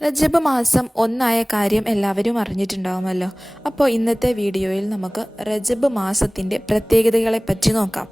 റജബ് മാസം ഒന്നായ കാര്യം എല്ലാവരും അറിഞ്ഞിട്ടുണ്ടാവുമല്ലോ. അപ്പോൾ ഇന്നത്തെ വീഡിയോയിൽ നമുക്ക് റജബ് മാസത്തിന്റെ പ്രത്യേകതകളെ പറ്റി നോക്കാം.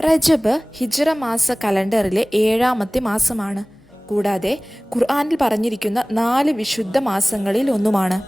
റജബ് ഹിജ്റ മാസ കലണ്ടറിലെ ഏഴാമത്തെ മാസമാണ്. കൂടാതെ ഖുർആനിൽ പറഞ്ഞിരിക്കുന്ന നാല് വിശുദ്ധ മാസങ്ങളിൽ ഒന്നുമാണ്.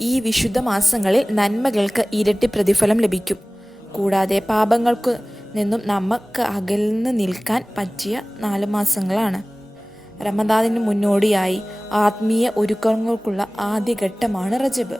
ഈ വിശുദ്ധ മാസങ്ങളിൽ നന്മകൾക്ക് ഇരട്ടി പ്രതിഫലം ലഭിക്കും. കൂടാതെ പാപങ്ങൾക്ക് നിന്നും നമുക്ക് അകൽന്ന് നിൽക്കാൻ പറ്റിയ നാല് മാസങ്ങളാണ്. റമദാനിന് മുന്നോടിയായി ആത്മീയ ഒരുക്കങ്ങൾക്കുള്ള ആദ്യ ഘട്ടമാണ് റജബ്.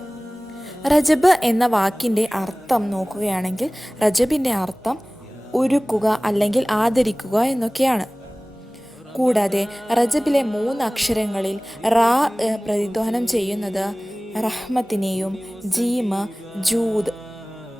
റജബ് എന്ന വാക്കിന്റെ അർത്ഥം നോക്കുകയാണെങ്കിൽ റജബിന്റെ അർത്ഥം ഒരുക്കുക അല്ലെങ്കിൽ ആദരിക്കുക എന്നൊക്കെയാണ്. കൂടാതെ റജബിലെ മൂന്ന് അക്ഷരങ്ങളിൽ റാ പ്രതിധ്വാനം ചെയ്യുന്നത് റഹ്മത്തിനെയും ജീമ ജൂദ്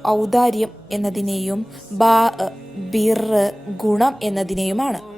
ഔദാര്യം എന്നതിനെയും ബാ ബിർ ഗുണം എന്നതിനെയുമാണ്.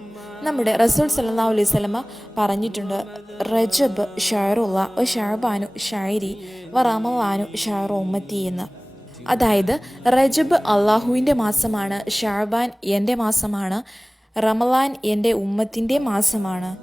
നമ്മുടെ റസൂൽ സല്ലാ അലൈഹി സ്വലമ പറഞ്ഞിട്ടുണ്ട് റജബ് ഷാറുള്ള ഒ ഷാബാനു ഷാരി വ റമവാനു ഷാറു എന്ന്. അതായത് റജബ് അള്ളാഹുവിന്റെ മാസമാണ് ഷാബാൻ എന്റെ മാസമാണ് റമലാൻ എന്റെ ഉമ്മത്തിന്റെ മാസമാണ്.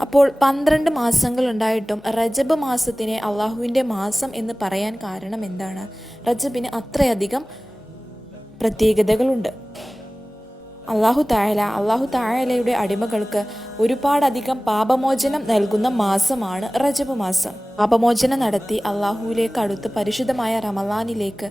അപ്പോൾ പന്ത്രണ്ട് മാസങ്ങൾ ഉണ്ടായിട്ടും റജബ് മാസത്തിനെ അള്ളാഹുവിന്റെ മാസം എന്ന് പറയാൻ കാരണം എന്താണ്? റജബിന് അത്രയധികം പ്രത്യേകതകളുണ്ട്. അള്ളാഹു തായാല അള്ളാഹു തായാലയുടെ അടിമകൾക്ക് ഒരുപാടധികം പാപമോചനം നൽകുന്ന മാസമാണ് റജബ് മാസം. പാപമോചനം നടത്തി അള്ളാഹുവിലേക്ക് അടുത്ത് പരിശുദ്ധമായ റമലാനിലേക്ക്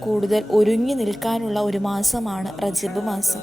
കൂടുതൽ ഒരുങ്ങി നിൽക്കാനുള്ള ഒരു മാസമാണ് റജബ് മാസം.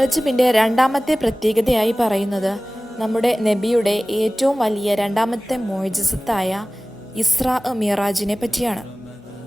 റജബിന്റെ രണ്ടാമത്തെ പ്രത്യേകതയായി പറയുന്നത് നമ്മുടെ നബിയുടെ ഏറ്റവും വലിയ രണ്ടാമത്തെ മോജസത്തായ ഇസ്രാ മിറാജിനെ പറ്റിയാണ്.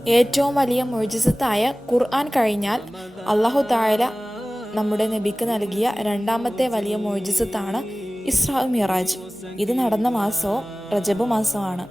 ഏറ്റവും വലിയ മോജസത്തായ ഖുർആൻ കഴിഞ്ഞാൽ അള്ളാഹു തായാല നമ്മുടെ നബിക്ക് നൽകിയ രണ്ടാമത്തെ വലിയ മോജിസത്താണ് ഇസ്രാ മിറാജ്. ഇത് നടന്ന മാസവും റജബ് മാസമാണ്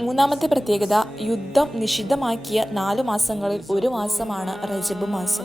മൂന്നാമത്തെ പ്രത്യേകത യുദ്ധം നിഷിദ്ധമാക്കിയ നാലു മാസങ്ങളിൽ ഒരു മാസമാണ് റജബ് മാസം.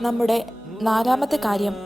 നമ്മുടെ നാലാമത്തെ കാര്യം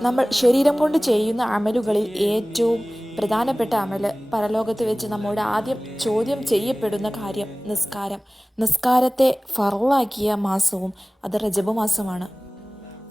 നമ്മൾ ശരീരം കൊണ്ട് ചെയ്യുന്ന അമലുകളിൽ ഏറ്റവും പ്രധാനപ്പെട്ട അമൽ പരലോകത്ത് വെച്ച് നമ്മോട് ആദ്യം ചോദ്യം ചെയ്യപ്പെടുന്ന കാര്യം നിസ്കാരം. നിസ്കാരത്തെ ഫറലാക്കിയ മാസവും അത് റജബ് മാസമാണ്.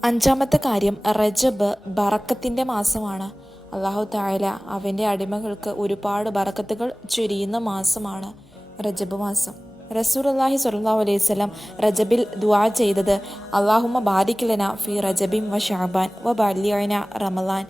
അഞ്ചാമത്തെ കാര്യം റജബ് ബറക്കത്തിന്റെ മാസമാണ്. അള്ളാഹു തായാല അവന്റെ അടിമകൾക്ക് ഒരുപാട് ബറക്കത്തുകൾ ചൊരിയുന്ന മാസമാണ് റജബ് മാസം. റസൂർ അള്ളാഹി സുല്ലാ അലൈഹി വസല്ലം റജബിൽ ദുവാ ചെയ്തത് അള്ളാഹുമ ബാരിക്കലന ഫി റജബിം വ ഷാബാൻ വ ബാല്യന റമലാൻ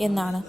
എന്നാണ്.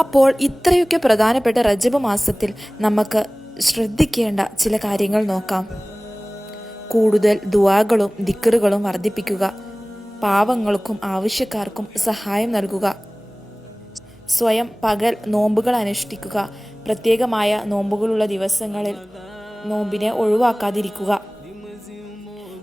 അപ്പോൾ ഇത്രയൊക്കെ പ്രധാനപ്പെട്ട റജബ് മാസത്തിൽ നമുക്ക് ശ്രദ്ധിക്കേണ്ട ചില കാര്യങ്ങൾ നോക്കാം. കൂടുതൽ ദുവാകളും ദിക്കറുകളും വർദ്ധിപ്പിക്കുക പാവങ്ങൾക്കും ആവശ്യക്കാർക്കും സഹായം നൽകുക. സ്വയം പകൽ നോമ്പുകൾ അനുഷ്ഠിക്കുക. പ്രത്യേകമായ നോമ്പുകളുള്ള ദിവസങ്ങളിൽ നോമ്പിനെ ഒഴിവാക്കാതിരിക്കുക.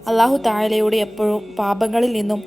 അള്ളാഹു താഴലയുടെ എപ്പോഴും പാപങ്ങളിൽ നിന്നും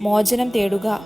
മോചനം തേടുക.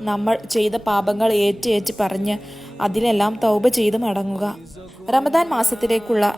നമ്മൾ ചെയ്ത പാപങ്ങൾ ഏറ്റേറ്റ് ഏറ്റ് പറഞ്ഞ് അതിലെല്ലാം തൗബ ചെയ്ത് മടങ്ങുക. റമദാൻ മാസത്തിലേക്കുള്ള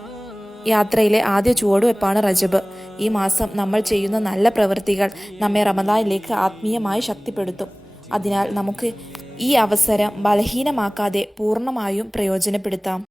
യാത്രയിലെ ആദ്യ ചുവടുവെപ്പാണ് റജബ്. ഈ മാസം നമ്മൾ ചെയ്യുന്ന നല്ല പ്രവൃത്തികൾ നമ്മെ റമദാനിലേക്ക് ആത്മീയമായി ശക്തിപ്പെടുത്തും. അതിനാൽ നമുക്ക് ഈ അവസരം ബലഹീനമാക്കാതെ പൂർണമായും പ്രയോജനപ്പെടുത്താം.